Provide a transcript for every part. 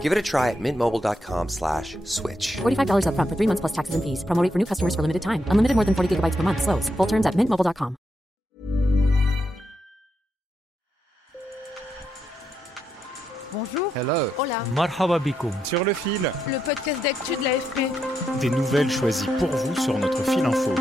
Give it a try at mintmobile.com slash switch. $45 upfront for three months plus taxes and fees. Promo rate for new customers for limited time. Unlimited more than 40 gigabytes per month. Slows. Full terms at mintmobile.com. Bonjour. Hello. Hola. Marhaba bikoum. Sur le fil. Le podcast d'actu de l'AFP. Des nouvelles choisies pour vous sur notre fil info.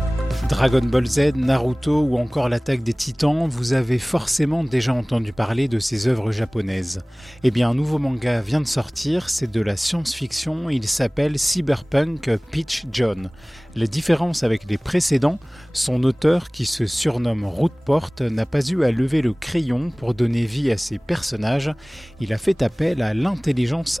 Dragon Ball Z, Naruto ou encore l'attaque des titans, vous avez forcément déjà entendu parler de ces œuvres japonaises. Eh bien, un nouveau manga vient de sortir, c'est de la science-fiction, il s'appelle Cyberpunk Peach John. La différence avec les précédents, son auteur, qui se surnomme Rootport, n'a pas eu à lever le crayon pour donner vie à ses personnages, il a fait appel à l'intelligence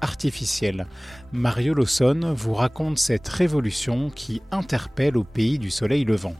artificielle. Mario Lawson vous raconte cette révolution qui interpelle au pays du soleil levant.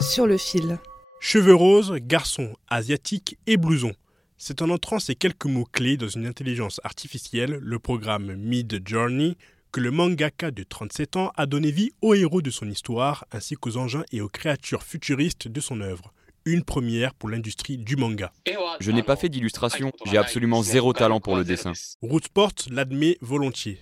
Sur le fil. Cheveux roses, garçon, asiatique et blouson. C'est en entrant ces quelques mots-clés dans une intelligence artificielle, le programme Mid Journey, que le mangaka de 37 ans a donné vie aux héros de son histoire ainsi qu'aux engins et aux créatures futuristes de son œuvre. Une première pour l'industrie du manga. Je n'ai pas fait d'illustration, j'ai absolument zéro talent pour le dessin. Rootsport l'admet volontiers.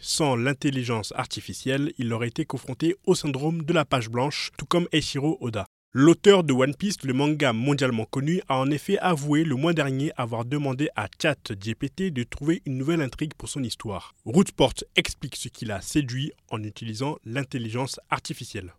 Sans l'intelligence artificielle, il aurait été confronté au syndrome de la page blanche, tout comme Eiichiro Oda. L'auteur de One Piece, le manga mondialement connu, a en effet avoué le mois dernier avoir demandé à ChatGPT de trouver une nouvelle intrigue pour son histoire. Rootsport explique ce qui l'a séduit en utilisant l'intelligence artificielle.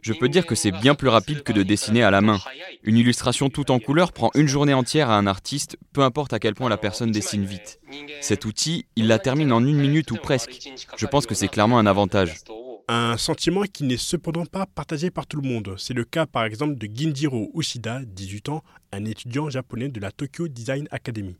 Je peux dire que c'est bien plus rapide que de dessiner à la main. Une illustration tout en couleur prend une journée entière à un artiste, peu importe à quel point la personne dessine vite. Cet outil, il la termine en une minute ou presque. Je pense que c'est clairement un avantage. Un sentiment qui n'est cependant pas partagé par tout le monde. C'est le cas par exemple de Ginjiro Ushida, 18 ans, un étudiant japonais de la Tokyo Design Academy.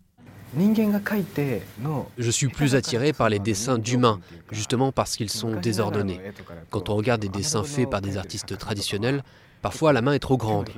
Je suis plus attiré par les dessins d'humains, justement parce qu'ils sont désordonnés. Quand on regarde des dessins faits par des artistes traditionnels, parfois la main est trop grande.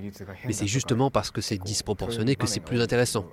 Mais c'est justement parce que c'est disproportionné que c'est plus intéressant.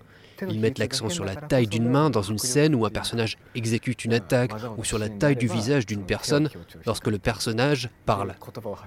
Ils mettent l'accent sur la taille d'une main dans une scène où un personnage exécute une attaque ou sur la taille du visage d'une personne lorsque le personnage parle.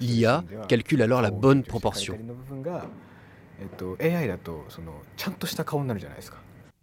L'IA calcule alors la bonne proportion.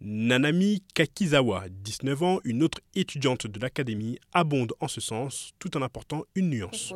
Nanami Kakizawa, 19 ans, une autre étudiante de l'académie, abonde en ce sens tout en apportant une nuance.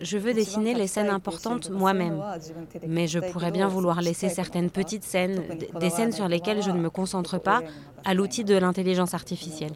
Je veux dessiner les scènes importantes moi-même, mais je pourrais bien vouloir laisser certaines petites scènes, des scènes sur lesquelles je ne me concentre pas, à l'outil de l'intelligence artificielle.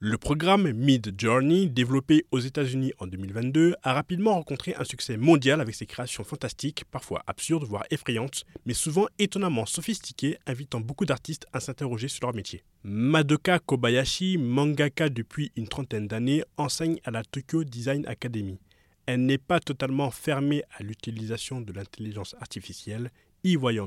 Le programme Mid Journey, développé aux États-Unis en 2022, a rapidement rencontré un succès mondial avec ses créations fantastiques, parfois absurdes, voire effrayantes, mais souvent étonnamment sophistiquées, invitant beaucoup d'artistes à s'interroger sur leur métier. Madoka Kobayashi, mangaka depuis une trentaine d'années, enseigne à la Tokyo Design Academy. Elle n'est pas totalement fermée à l'utilisation de l'intelligence artificielle, y voyant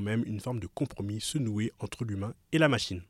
même une forme de compromis se nouer entre l'humain et la machine.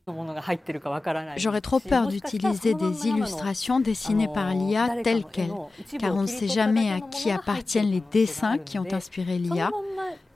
J'aurais trop peur d'utiliser des illustrations dessinées par l'IA telles quelles, car on ne sait jamais à qui appartiennent les dessins qui ont inspiré l'IA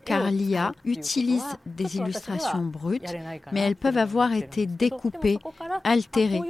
car l'IA utilise des illustrations brutes, mais elles peuvent avoir été découpées, altérées.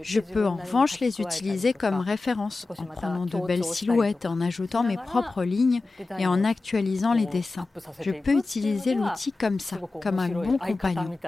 Je peux en revanche les utiliser comme référence en prenant de belles silhouettes, en ajoutant mes propres lignes et en actualisant les dessins. Je peux utiliser l'outil comme ça, comme un bon compagnon.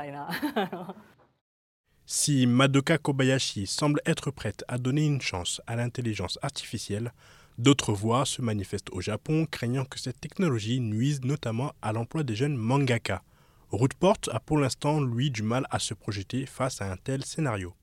Si Madoka Kobayashi semble être prête à donner une chance à l'intelligence artificielle, D'autres voix se manifestent au Japon, craignant que cette technologie nuise notamment à l'emploi des jeunes mangaka. Rootport a pour l'instant, lui, du mal à se projeter face à un tel scénario.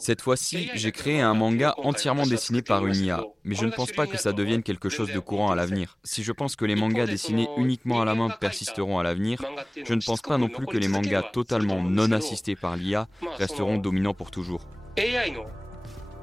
Cette fois-ci, j'ai créé un manga entièrement dessiné par une IA, mais je ne pense pas que ça devienne quelque chose de courant à l'avenir. Si je pense que les mangas dessinés uniquement à la main persisteront à l'avenir, je ne pense pas non plus que les mangas totalement non assistés par l'IA resteront dominants pour toujours.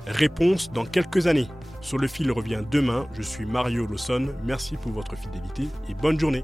Réponse dans quelques années. Sur le fil revient demain. Je suis Mario Lawson. Merci pour votre fidélité et bonne journée.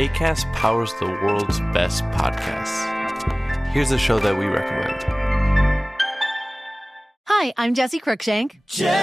ACAST powers the world's best podcasts. Here's a show that we recommend. Hi, I'm Jesse Cruikshank. Jesse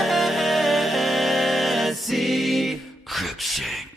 Cruikshank.